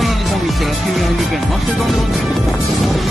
analisăm interacțiunea nivel macedonilor,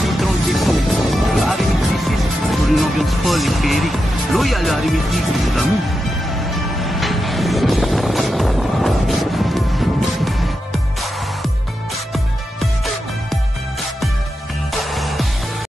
intrăm de sub, are mitisi, ori nu avem spăli, feri, lui ale are mitisi, dar nu.